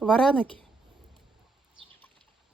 вареники.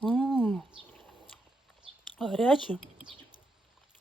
М, Гарячі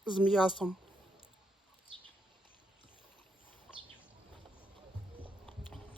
з м'ясом.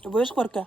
Вишкварки.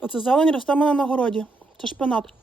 Оце зелень росте мене на городі. Це шпинат.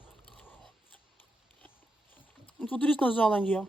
Тут різна зелень є.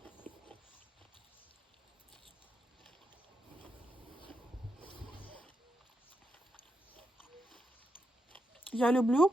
Я люблю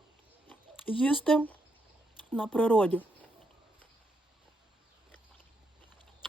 їсти на природі.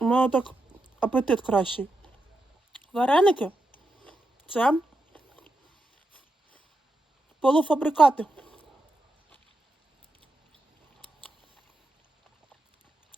У мене так апетит кращий. Вареники це полуфабрикати.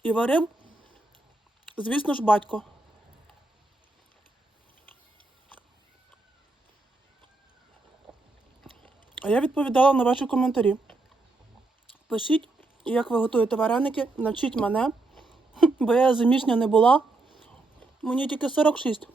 І варив, звісно ж, батько. А я відповідала на ваші коментарі. Пишіть, як ви готуєте вареники, навчіть мене, бо я заміжня не була. Мені тільки 46.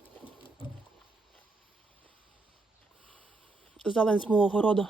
Зелень з мого города.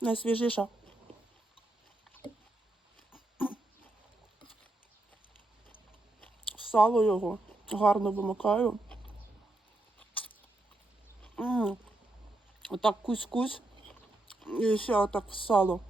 Найсвіжіша. Сало його гарно вимикаю. М. Отак кусь-кусь. І ще отак в сало.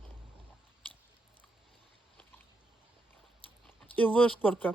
І вишкварки.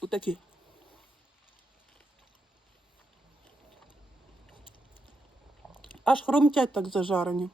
Отакі. Аж хрумтять так зажарені.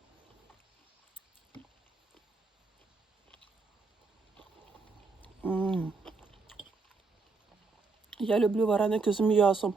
Я люблю вареники з м'ясом.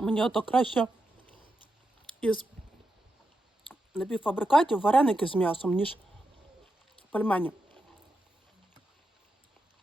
Мені ото краще із напівфабрикатів вареники з м'ясом, ніж пельмені.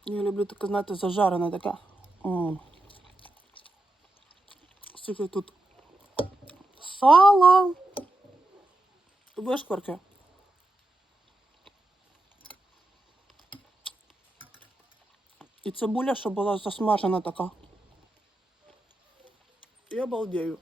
Я люблю таке, знаєте, зажарене таке. Скільки тут сала, вишкварки. І цибуля, що була засмажена така. І обалдею.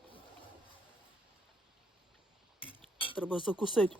Треба закусити.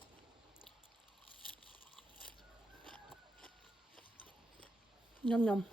Ням-ням.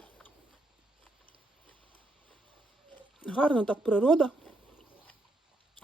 Гарно так природа.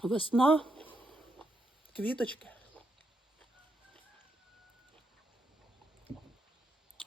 Весна, квіточки.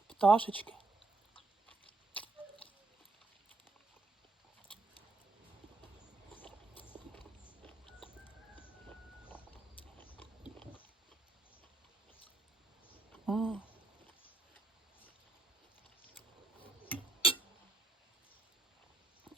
Пташечки.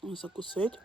Закусить.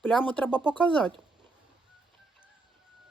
Пляму треба показати.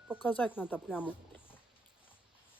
Показати треба пляму.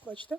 Бачите?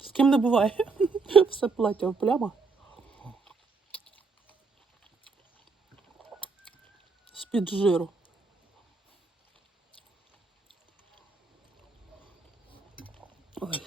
З ким не буває. Все плаття в плямах. З-під жиру. Ой.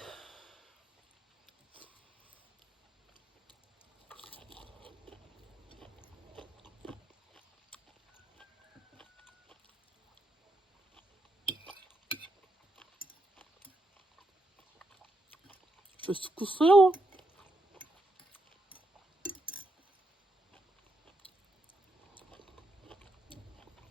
Щось вкусило.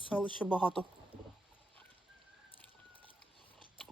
Сала ще багато.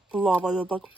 Плаває так.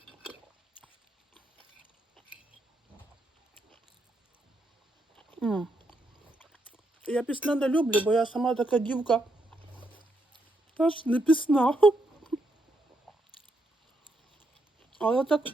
М. Я пісне не люблю, бо я сама така дівка. Аж не пісна. А я так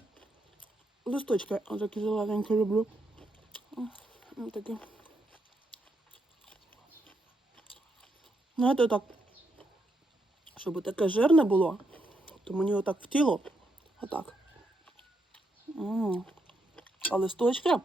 листочки отакі зелененькі люблю. Такі. Знаєте, так, щоб таке жирне було, то мені отак в тіло. Отак. М. А листочки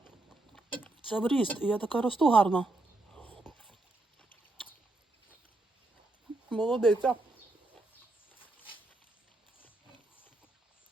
Це в ріст, і я така росту гарно. Молодиця.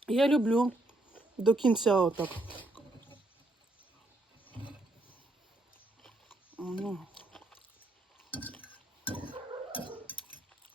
Я люблю до кінця отак.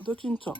До кінця.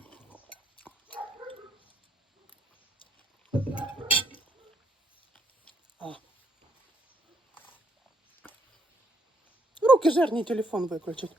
Руки жирні телефон виключить.